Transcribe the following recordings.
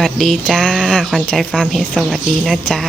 วัสดีจ้า ขวัญใจฟาร์มเฮดสวัสดีนะจ้า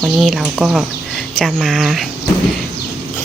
วันนี้เราก็จะมา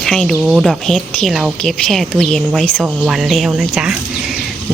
ให้ดูดอกเฮดที่เราเก็บแช่ตู้เย็นไว้สองวันแล้วนะจ๊ะ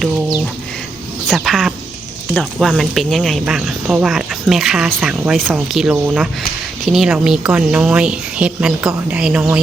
ดูสภาพดอกว่ามันเป็นยังไงบ้าง เพราะว่าแม่ค้าสั่งไว้สองกิโลเนาะ ที่นี่เรามีก้อนน้อย เฮดมันก็ได้น้อย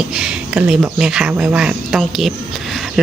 ก็เลยบอกแม่ค้าไว้ว่าต้องเก็บ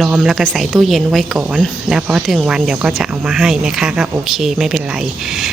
ล้อมแล้วก็ใส่ตู้เย็นไว้ก่อน แล้วพอถึงวันเดี๋ยวก็จะเอามาให้แม่ค้าก็โอเคไม่เป็นไร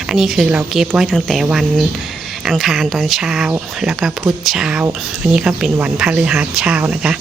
อันนี้คือเราเก็บไว้ตั้งแต่วันอังคารตอนเช้าแล้วก็พุธเช้า วันนี้ก็เป็นวันพฤหัสเช้านะคะ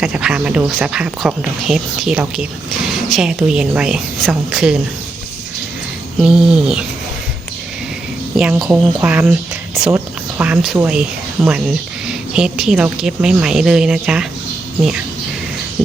ก็จะพามาดูสภาพของดอกเห็ดที่เราเก็บแช่ตู้เย็นไว้สองคืน นี่ ยังคงความสดความสวยเหมือนเฮ็ดที่เราเก็บไม่ไหมๆเลยนะจ๊ะเนี่ย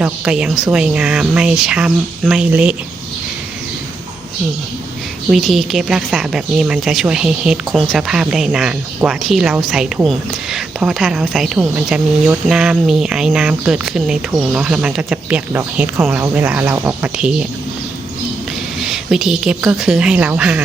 ดอกก็ยังสวยงาม ไม่ช้ำ ไม่เละนี่วิธีเก็บรักษาแบบนี้มันจะช่วยให้เฮ็ดคงสภาพได้นาน กว่าที่เราใส่ถุง เพราะถ้าเราใส่ถุงมันจะมียดน้ำมีไอ้น้ำเกิดขึ้นในถุงเนาะแล้วมันก็จะเปียกดอกเฮ็ดของเราเวลาเราออกมาเทวิธีเก็บก็คือให้เราหา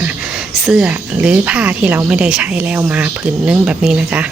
เสื้อหรือผ้าที่เราไม่ได้ใช้แล้วมาผืนนึงแบบนี้นะจ๊ะ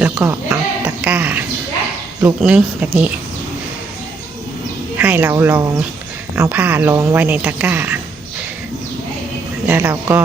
แล้วก็เอาตะกร้าลูกนึงแบบนี้ ให้เราลองเอาผ้ารองไว้ในตะกร้า แล้วเราก็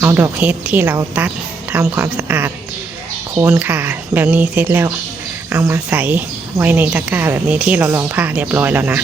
เอาดอกเฮ็ดที่เราตัดทำความสะอาดโคนขาดแบบนี้เสร็จแล้วเอามาใส่ไว้ในตะกร้าแบบนี้ที่เราลองผ้าเรียบร้อยแล้วนะ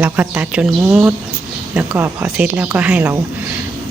เราก็ตัดจนมุด แล้วก็พอเสร็จแล้วก็ให้เรา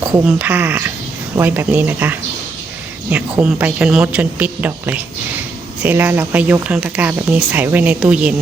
คลุมผ้าไว้แบบนี้นะคะเนี่ยคลุมไปจนมดจนปิดดอกเลย เสร็จแล้วเราก็ยกทั้งตะกร้าแบบนี้ใส่ไว้ในตู้เย็น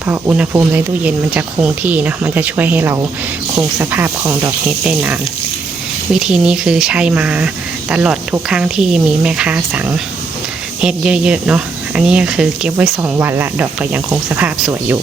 เพราะอุณหภูมิในตู้เย็นมันจะคงที่นะมันจะช่วยให้เราคงสภาพของดอกเห็ดได้นาน วิธีนี้คือใช้มาตลอดทุกครั้งที่มีแม่ค้าสั่งเห็ดเยอะๆเนาะอันนี้ก็คือเก็บไว้สองวันละ ดอกก็ยังคงสภาพสวยอยู่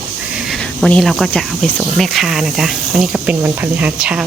วันนี้เราก็จะเอาไปส่งแม่ค้านะจ๊ะวันนี้ก็เป็นวันพฤหัสเช้า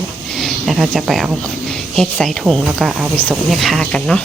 แล้วเราจะไปเอาเห็ดใส่ถุงแล้วก็เอาไปส่งแม่ค้ากันเนาะ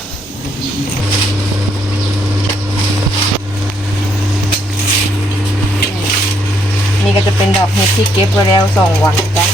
นี่ก็จะเป็นดอกเห็ดที่เก็บไว้แล้วสองวันจ้ะ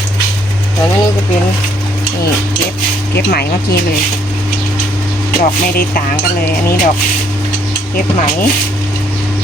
แล้วนี่จะเป็นนี่เก็บเก็บไหมเมื่อกี้เลย ดอกไม่ได้ต่างกันเลย อันนี้ดอกเก็บไหม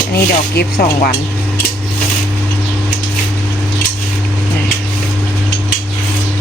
อันนี้ดอกเก็บสองวันนี่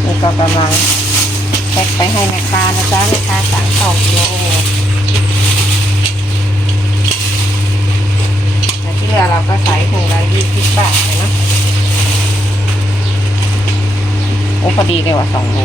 นี่ก็กำลังแพ็คไปให้แม่ค้านะจ๊ะแม่ค้าสั่งสองกิโลแต่ที่เหลือเราก็ใส่ถุงละยี่สิบบาทเลยเนาะ โอ้ พอดีเลยว่ะสองโล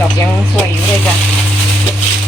ดอกยังสวยอยู่เลยจ้ะ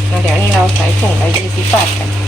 แล้วเดี๋ยวนี้เราใส่ถุงละยี่สิบบาทกัน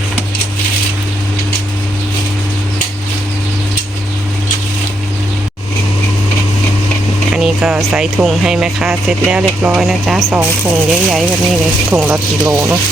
นี้ก็ใส่ถุงให้แม่ค้าเสร็จแล้วเรียบร้อยนะจ๊ะสองถุงใหญ่ๆแบบนี้เลยถุงละกิโลเนาะ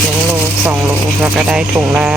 หนึ่งโลสองโลแล้วก็ได้ถุงละ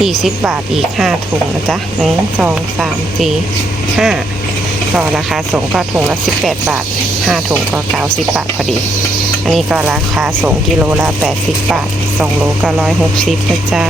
ยี่สิบบาทอีกห้าถุงนะจ๊ะหนึ่งสองสามสี่ห้าก็ราคาส่งก็ถุงละสิบแปดบาทห้าถุงก็เก้าสิบบาทพอดี อันนี้ก็ราคาส่งกิโลละแปดสิบบาทสองโลก็ร้อยหกสิบนะจ๊ะ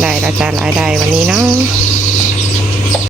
ได้ละจ้ะรายได้วันนี้เนาะ